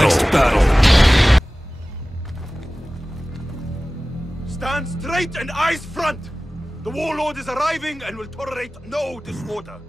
next battle. Stand straight and eyes front! The warlord is arriving and will tolerate no disorder.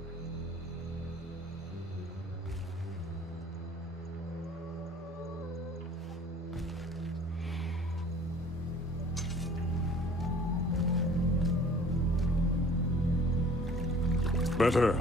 Better.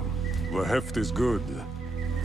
The heft is good.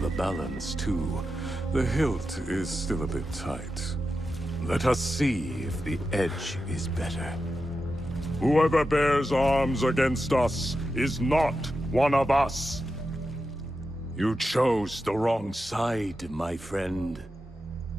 The balance, too. The hilt is still a bit tight. Let us see if the edge is better. Whoever bears arms against us is not one of us. You chose the wrong side, my friend.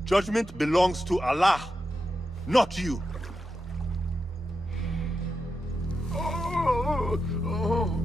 Judgment belongs to Allah, not you. Oh, oh,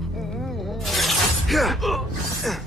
oh.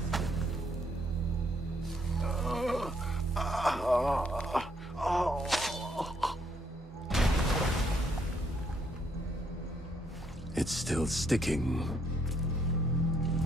Sticking.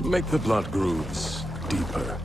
Make the blood grooves deeper.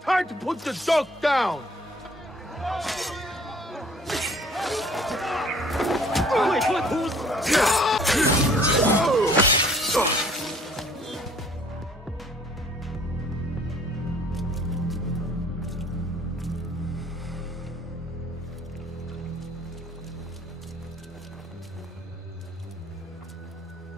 Time to put the dog down!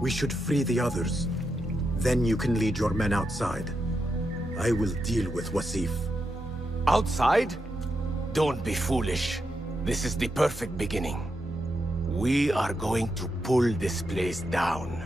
We should free the others. Then you can lead your men outside. I will deal with Wasif. Outside? Don't be foolish. This is the perfect beginning. We are going to pull this place down.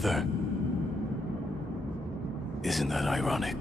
A feather. Isn't that ironic?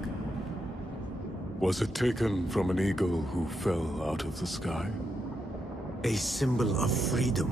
Was it taken from an eagle who fell out of the sky? A symbol of freedom.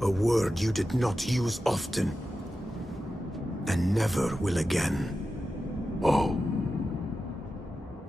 A word you did not use often. And never will again. Oh.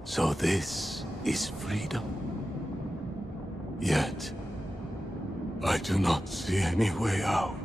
So this is freedom. Yet, I do not see any way out.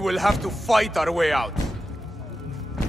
Will have to fight our way out.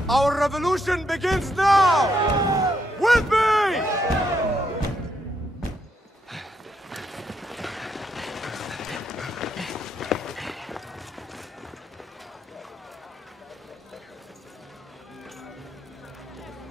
Our revolution begins now! With me!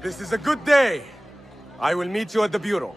This is a good day. I will meet you at the Bureau.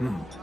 Our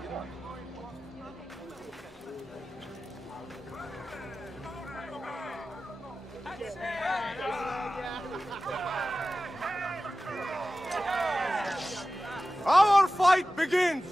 fight begins.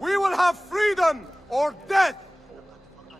We will have freedom or death.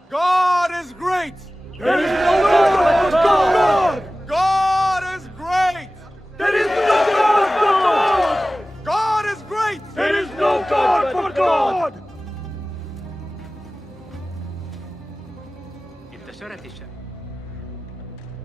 God is great. There is no God but God. God is great. There is no God but God. God is great. There is no God but God.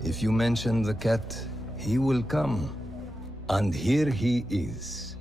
If you mention the cat, he will come. And here he is.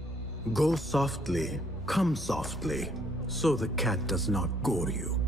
Go softly, come softly, so the cat does not gore you.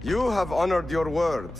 You have honored your word.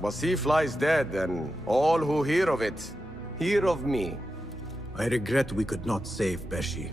Wasif lies dead, and all who hear of it, hear of me. I regret we could not save Beshi.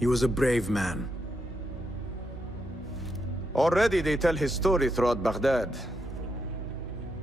He was a brave man. Already they tell his story throughout Baghdad.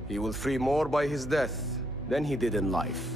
He will free more by his death than he did in life.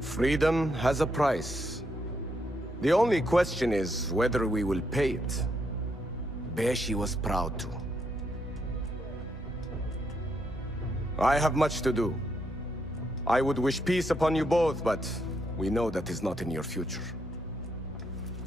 Freedom has a price. The only question is whether we will pay it. Beshi was proud to. I have much to do. I would wish peace upon you both, but we know that is not in your future.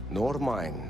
Nor mine.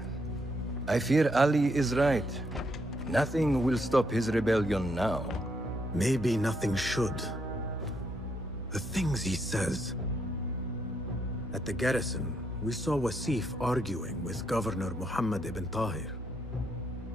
I fear Ali is right. Nothing will stop his rebellion now. Maybe nothing should. The things he says. At the garrison, we saw Wasif arguing with Governor Muhammad ibn Tahir.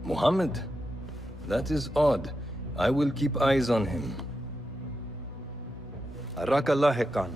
Muhammad? That is odd. I will keep eyes on him. أراك لاحقا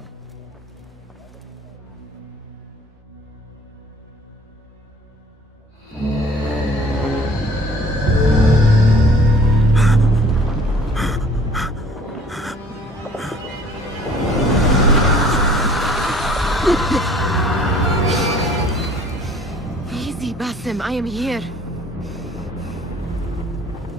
came here.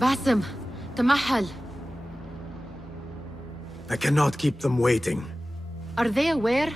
Basim, Tamahal. I cannot keep them waiting. Are they aware,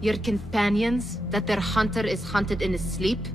your companions, that their hunter is hunted in his sleep?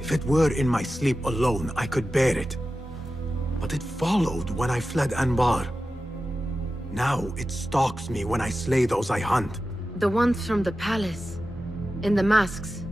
If it were in my sleep alone, I could bear it. But it followed when I fled Anbar. Now it stalks me when I slay those I hunt. The ones from the palace. In the masks.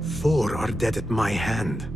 Four are dead at my hand.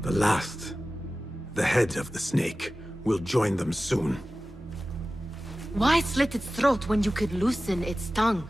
The last, the head of the snake, will join them soon. Why slit its throat when you could loosen its tongue?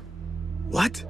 What?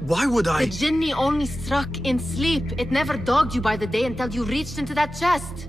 Why would I? The Jinni only struck in sleep. It never dogged you by the day until you reached into that chest.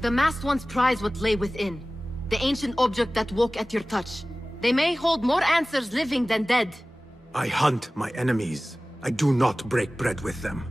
The masked ones prize what lay within. The ancient object that woke at your touch. They may hold more answers living than dead. I hunt my enemies. I do not break bread with them.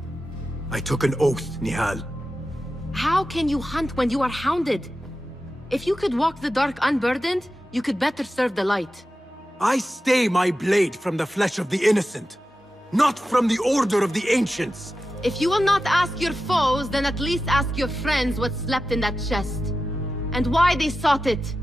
I took an oath, Nehal. How can you hunt when you are hounded? If you could walk the dark unburdened, you could better serve the light. I stay my blade from the flesh of the innocent, not from the order of the ancients. If you will not ask your foes, then at least ask your friends what slept in that chest. And why they sought it.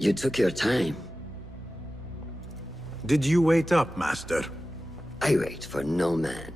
You took your time. Did you wait up, Master? I wait for no man.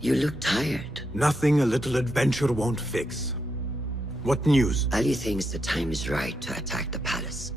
You look tired. Nothing a little adventure won't fix. What news? Ali thinks the time is right to attack the palace.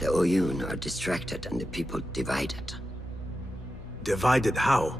The Oyun are distracted and the people divided. Divided how?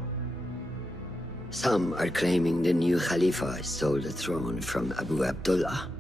Some are claiming the new Khalifa stole the throne from Abu Abdullah,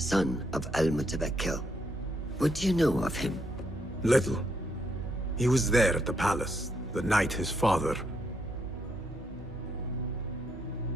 son of Al-Mutawakkil. What do you know of him? Little. He was there at the palace, the night his father...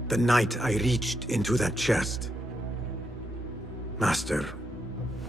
The night I reached into that chest. Master,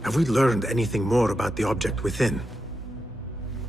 have we learned anything more about the object within?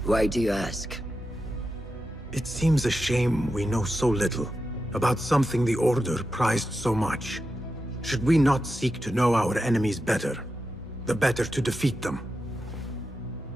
Why do you ask? It seems a shame we know so little about something the Order prized so much. Should we not seek to know our enemies better? The better to defeat them.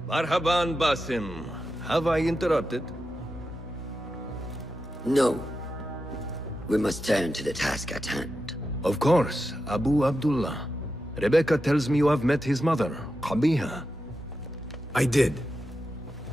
Marhaban, Basim. Have I interrupted? No. We must turn to the task at hand. Of course, Abu Abdullah. Rebecca tells me you have met his mother, Qabiha. I did.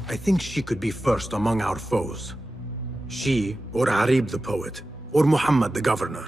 I think she could be first among our foes. She, or Arib the poet, or Muhammad the governor.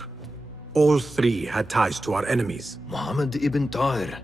All three had ties to our enemies. Muhammad ibn Tahir.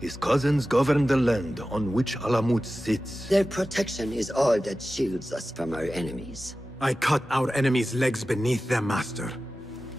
His cousins govern the land on which Alamut sits. Their protection is all that shields us from our enemies. I cut our enemies' legs beneath them, master.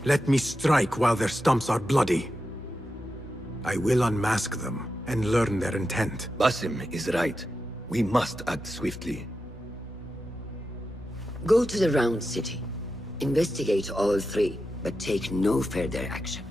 Let me strike while their stumps are bloody. I will unmask them and learn their intent. Basim is right. We must act swiftly. Go to the Round City. Investigate all three, but take no further action.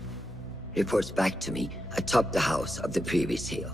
Reports back to me atop the house of the previous hill.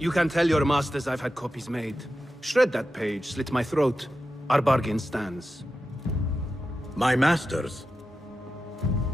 You can tell your masters I've had copies made. Shred that page, slit my throat. Our bargain stands. My masters?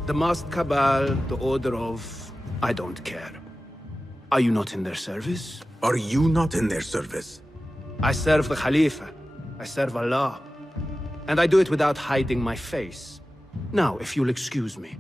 The masked cabal, the order of... I don't care. Are you not in their service? Are you not in their service? I serve the Khalifa. I serve Allah. And I do it without hiding my face. Now, if you'll excuse me.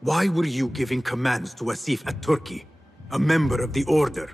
Why were you giving commands to Wasif at-Turki, a member of the Order?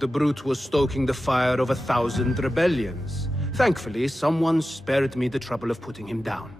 The brute was stoking the fire of a thousand rebellions. Thankfully, someone spared me the trouble of putting him down.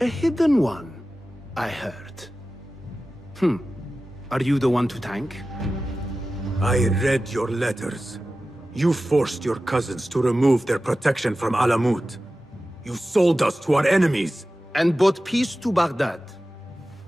A hidden one, I heard. Hmm. Are you the one to thank? I read your letters. You forced your cousins to remove their protection from Alamut. You sold us to our enemies. And brought peace to Baghdad.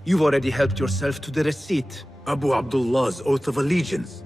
You've already helped yourself to the receipt. Abu Abdullah's oath of allegiance.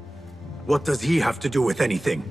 What does he have to do with anything?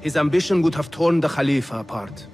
His ambition would have torn the Khalifa apart.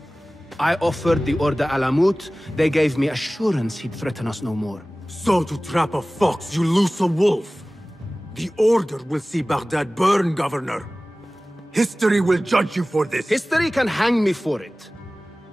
I offered the Order Alamut, they gave me assurance he'd threaten us no more. So to trap a fox, you loose a wolf. The Order will see Baghdad burn, Governor. History will judge you for this. History can hang me for it.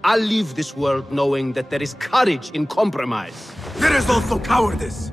I'll leave this world knowing that there is courage in compromise. There is also cowardice.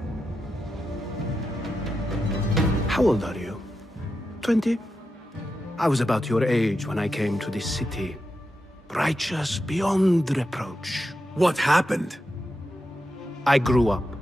How old are you? Twenty? I was about your age when I came to this city. Righteous beyond reproach. What happened? I grew up.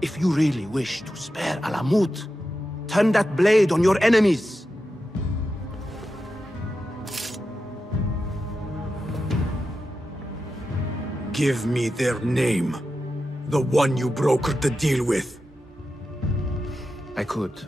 If you really wish to spare Alamut, turn that blade on your enemies. Give me their name. The one you brokered the deal with. I could.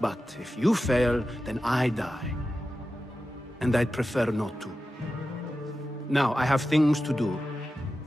But if you fail, then I die. And I'd prefer not to. Now, I have things to do.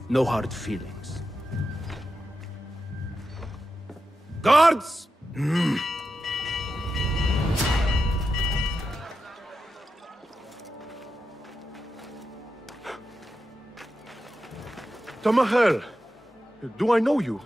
No hard feelings. Guards! Hmm. Tamahel! Do I know you?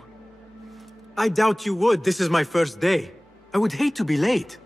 I doubt you would. This is my first day. I would hate to be late.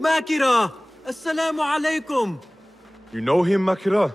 Makira! Assalamu alaikum! You know him, Makira?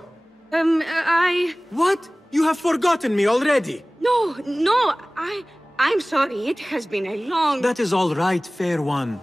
Um, I... What? You have forgotten me already! No, no, I... I'm sorry, it has been a long... That is all right, fair one.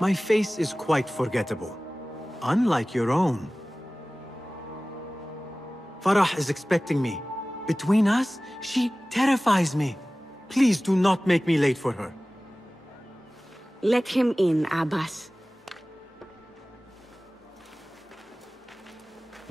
My face is quite forgettable. Unlike your own. Farah is expecting me. Between us, she terrifies me. Please do not make me late for her. Let him in, Abbas.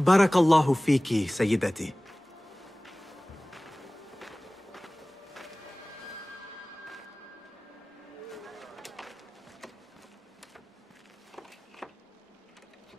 Barakallahu fiki, Sayyidati.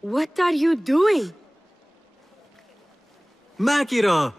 What are you doing? Makira!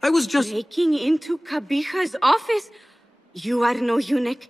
I was just... Breaking into Qabiha's office? You are no eunuch.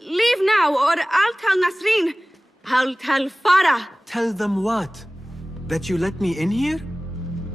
Leave now, or I'll tell Nasreen. I'll tell Farah. Tell them what? That you let me in here?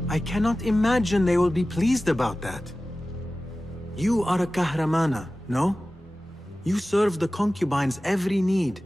I cannot imagine they will be pleased about that. You are a Kahramana, no? You serve the concubines every need.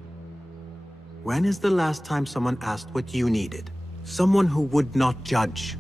When is the last time someone asked what you needed? Someone who would not judge.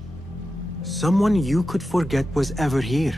Someone you could forget was ever here.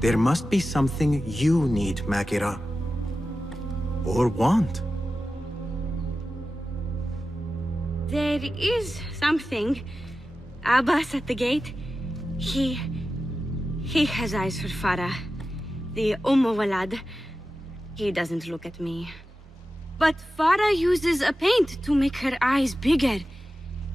There must be something you need, Makira. Or want. There is something. Abbas at the gate. He... He has eyes for Farah. The Umm He doesn't look at me. But Farah uses a paint to make her eyes bigger.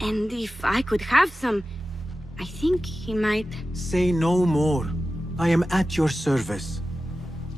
And if I could have some, I think he might... Say no more. I am at your service.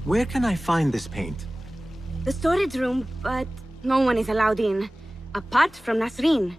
Where can I find this paint? The storage room, but no one is allowed in. Apart from Nasreen.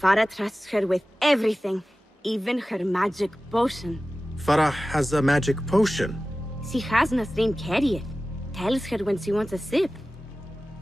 Farah trusts her with everything, even her magic potion. Farah has a magic potion? She has Nasreen carry it. Tells her when she wants a sip.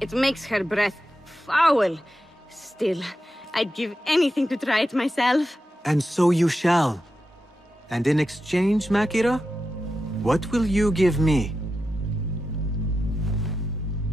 It makes her breath foul. Still, I'd give anything to try it myself. And so you shall. And in exchange, Makira, what will you give me?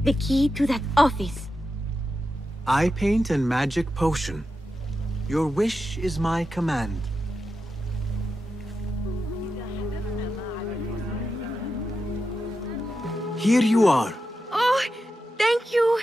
The key to that office. Eye paint and magic potion. Your wish is my command. Here you are. Oh, thank you.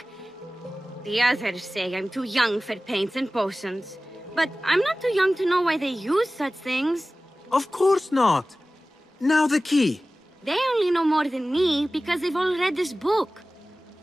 The others say I'm too young for paints and potions. But I'm not too young to know why they use such things. Of course not. Now the key. They only know more than me because they've all read this book.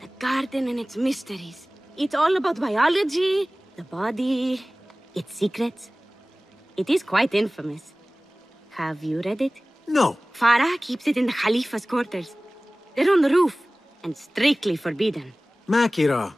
The garden and its mysteries. It's all about biology, the body, its secrets. It is quite infamous. Have you read it? No. Farah keeps it in the Khalifa's quarters. They're on the roof, and strictly forbidden. Makira,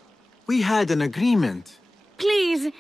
we had an agreement. Please,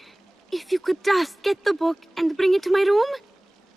if you could just get the book and bring it to my room?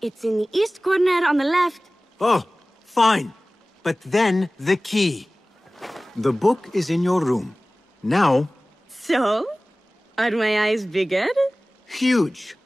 It's in the east corner on the left. Oh, fine. But then the key. The book is in your room. Now... So? Are my eyes bigger? Huge.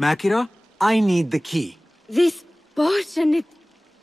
Makira, I need the key. This potion, it...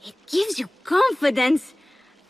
it gives you confidence.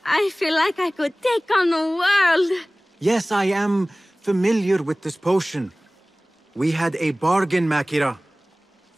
I feel like I could take on the world. Yes, I am familiar with this potion. We had a bargain, Makira.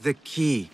The key.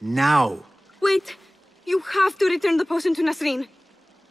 Now. Wait. You have to return the potion to Nasreen.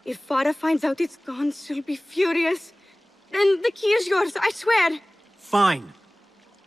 If Farah finds out it's gone, she'll be furious. Then the key is yours, I swear. Fine.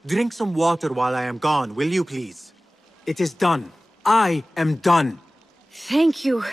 Drink some water while I am gone, will you please? It is done. I am done. Thank you.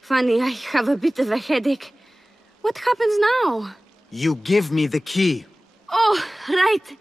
Funny, I have a bit of a headache. What happens now? You give me the key. Oh, right.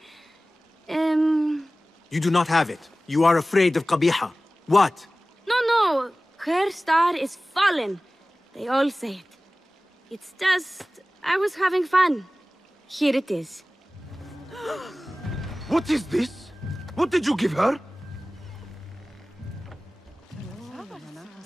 Um... You do not have it. You are afraid of Qabiha. What? No, no. Her star is fallen. They all say it. It's just... I was having fun. Here it is. what is this? What did you give her?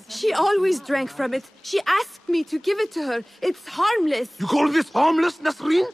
She always drank from it. She asked me to give it to her. It's harmless. You call this harmless, Nasreen?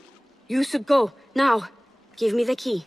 You should go. Now. Give me the key.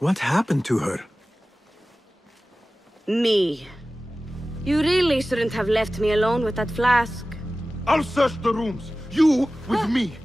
What happened to her? Me. You really shouldn't have left me alone with that flask. I'll search the rooms. You with me.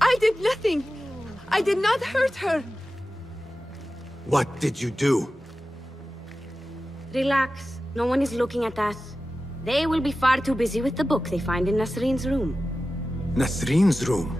I did nothing. I did not hurt her. What did you do? Relax. No one is looking at us. They will be far too busy with the book they find in Nasreen's room. Nasreen's room?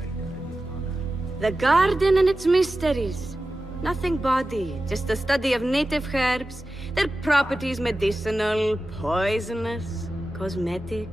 The garden and its mysteries. Nothing body, just a study of native herbs, their properties medicinal, poisonous, cosmetic.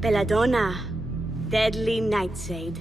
Belladonna, deadly nightshade.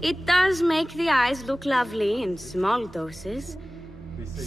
It does make the eyes look lovely in small doses.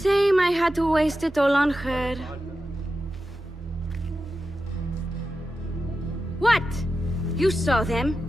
Shame I had to waste it all on her. What? You saw them?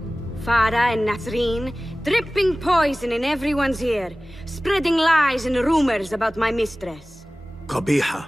Farah and Nasreen, dripping poison in everyone's ear, spreading lies and rumors about my mistress. Qabiha.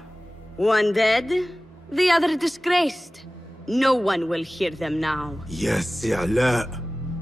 One dead, the other disgraced. No one will hear them now. Yes, I'La.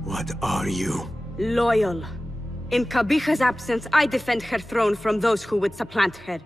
What are you? Loyal. In Qabiha's absence, I defend her throne from those who would supplant her.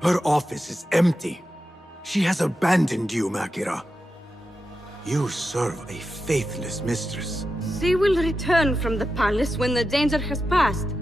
Her office is empty. She has abandoned you, Makira. You serve a faithless mistress. She will return from the palace when the danger has passed.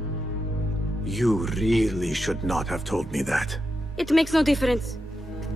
You really should not have told me that. It makes no difference.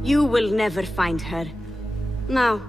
You will never find her. Now,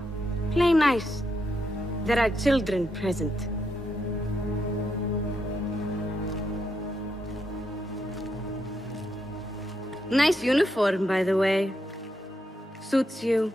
play nice. There are children present. Nice uniform, by the way. Suits you.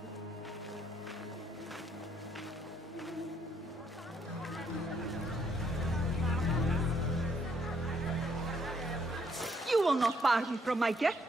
You will not bar me from my guests.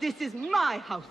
This is my house.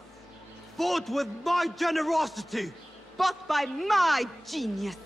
Bought with my generosity. Bought by my genius.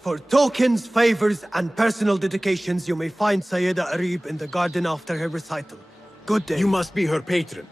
For tokens, favors, and personal dedications, you may find Sayeda Arib in the garden after her recital. Good day. You must be her patron.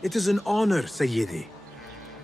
It is an honor, Sayyidi.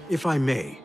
If I may,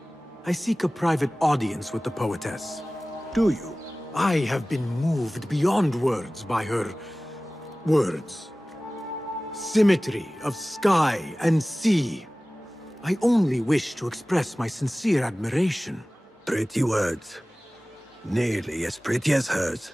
I seek a private audience with the poetess. Do you? I have been moved beyond words by her... words. Symmetry of sky and sea. I only wish to express my sincere admiration. Pretty words. Nearly as pretty as hers,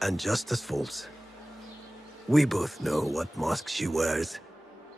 and just as false. We both know what mask she wears,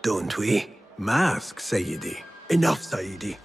don't we? Mask, Sayyidi. Enough, Sayyidi.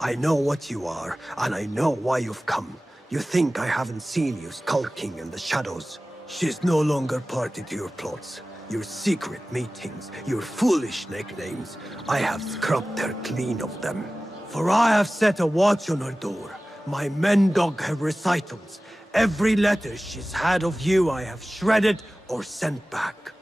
I know what you are, and I know why you've come. You think I haven't seen you skulking in the shadows. She's no longer party to your plots. Your secret meetings, your foolish nicknames. I have scrubbed her clean of them. For I have set a watch on her door. My men dog her recitals. Every letter she's had of you I have shredded or sent back.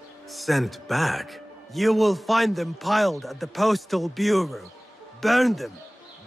Sent back? You will find them piled at the Postal Bureau. Burn them.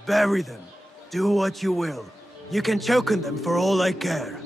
Bury them. Do what you will. You can choke on them for all I care.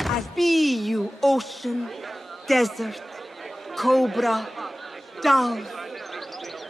As be you ocean, desert, cobra, dove,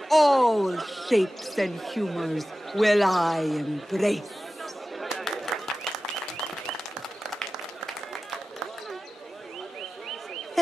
all shapes and humors will I embrace.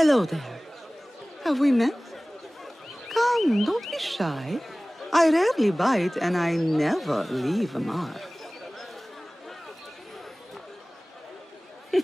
Hello there. Have we met? Come, don't be shy. I rarely bite and I never leave a mark.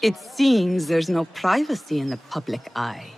it seems there's no privacy in the public eye.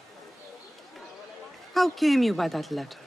How came you by that letter?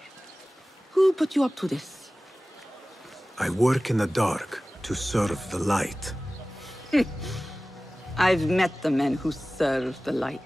Who put you up to this? I work in the dark to serve the light. I've met the men who serve the light.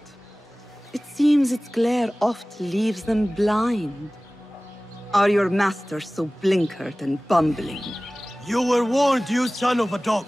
It seems its glare oft leaves them blind. Are your masters so blinkered and bumbling? You were warned, you son of a dog.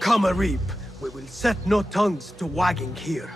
Come, Arib. We will set no tongues to wagging here.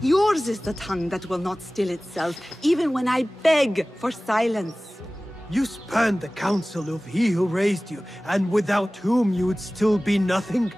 Yours is the tongue that will not still itself, even when I beg for silence. You spurn the counsel of he who raised you, and without whom you would still be nothing?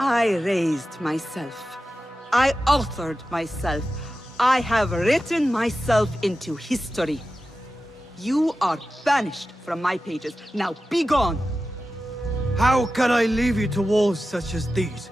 I raised myself. I authored myself. I have written myself into history. You are banished from my pages. Now be gone! How can I leave you to wolves such as these?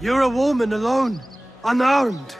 You're a woman alone, unarmed.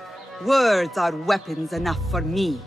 Words are weapons enough for me.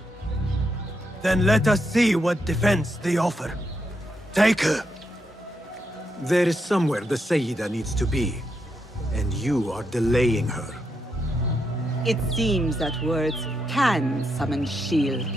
Then let us see what defense they offer. Take her. There is somewhere the Sayyida needs to be, and you are delaying her. It seems that words can summon shields.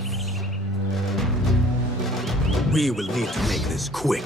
We will need to make this quick.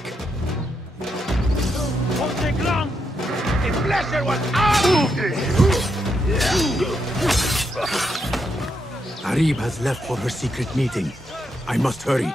Won't take long. The pleasure was ours! Arib has left for her secret meeting. I must hurry.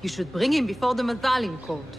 You should bring him before the Mathalim court.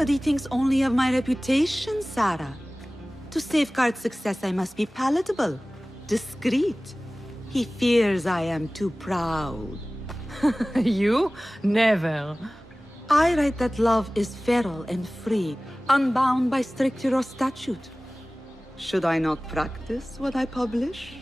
But he thinks only of my reputation, Sarah. To safeguard success, I must be palatable, discreet. He fears I am too proud. you? Never. I write that love is feral and free, unbound by strict or statute. Should I not practice what I publish?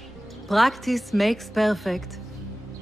Practice makes perfect.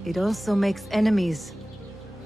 It also makes enemies.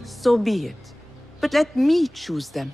So be it. But let me choose them.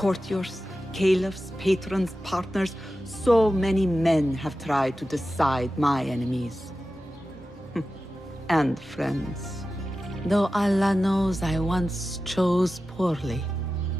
Courtiers, caliphs, patrons, partners, so many men have tried to decide my enemies. and friends. Though Allah knows I once chose poorly.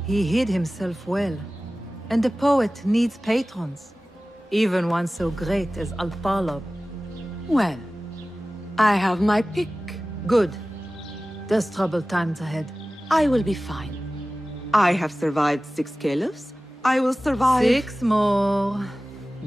He hid himself well. And the poet needs patrons. Even one so great as Al-Talab. Well, I have my pick. Good. There's troubled times ahead. I will be fine. I have survived six caliphs. I will survive... Six more.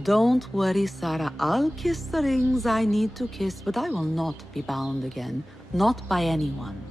Don't worry, Sarah. I'll kiss the rings I need to kiss, but I will not be bound again. Not by anyone.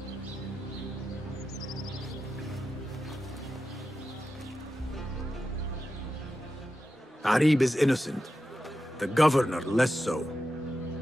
Arib is innocent. The governor less so.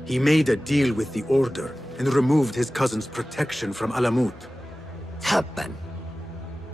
He made a deal with the Order and removed his cousin's protection from Alamut. Tabban.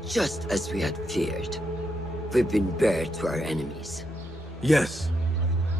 Just as we had feared. We've been bared to our enemies. Yes.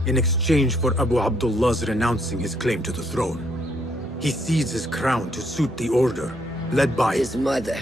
In exchange for Abu Abdullah's renouncing his claim to the throne. He cedes his crown to suit the Order, led by... His mother.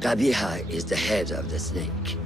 Qabiha is the head of the snake.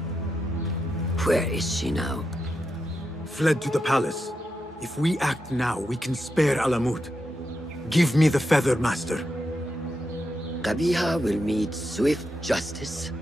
Where is she now? Fled to the palace. If we act now, we can spare Alamut. Give me the feather, Master. Qabiha will meet swift justice.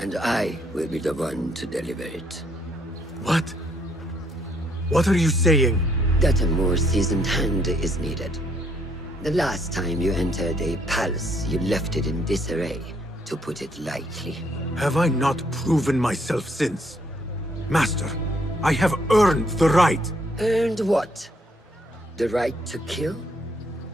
And I will be the one to deliver it. What? What are you saying? That a more seasoned hand is needed. The last time you entered a palace, you left it in disarray, to put it lightly. Have I not proven myself since? Master, I have earned the right. Earned what? The right to kill?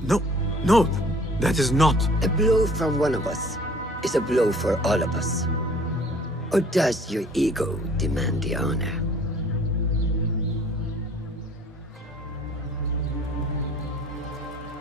No, no, that is not... A blow from one of us is a blow for all of us. Or does your ego demand the honor?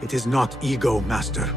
It is not ego, Master.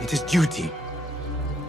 It is duty.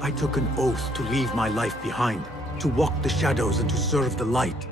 I took an oath to leave my life behind, to walk the shadows and to serve the light.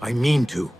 I mean to.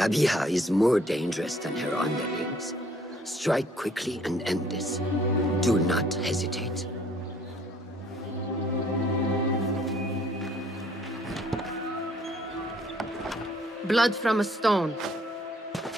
Qabiha is more dangerous than her underlings. Strike quickly and end this. Do not hesitate. Blood from a stone.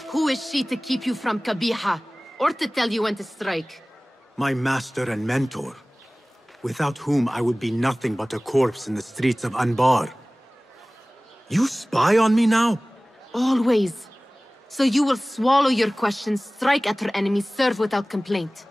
Who is she to keep you from Qabiha? Or to tell you when to strike? My master and mentor. Without whom I would be nothing but a corpse in the streets of Anbar. You spy on me now? Always. So you will swallow your questions, strike at her enemies, serve without complaint.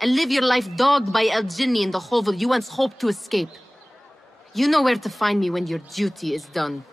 And live your life dogged by El Jinni in the hovel you once hoped to escape. You know where to find me when your duty is done.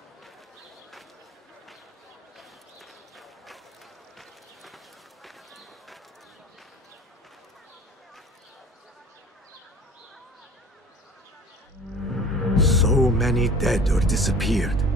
So many dead or disappeared.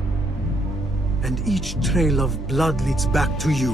And each trail of blood leads back to you,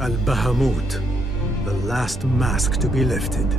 Al-Bahamut, the last mask to be lifted.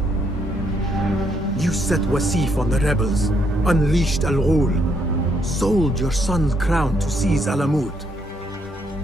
You set Wasif on the rebels, unleashed Al-Ghul, sold your son's crown to seize Alamut.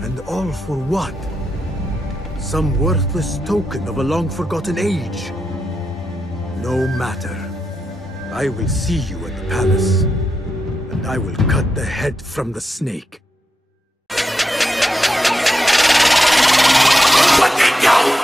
And all for what? Some worthless token of a long-forgotten age? No matter. I will see you at the palace, and I will cut the head from the snake.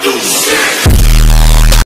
do shit.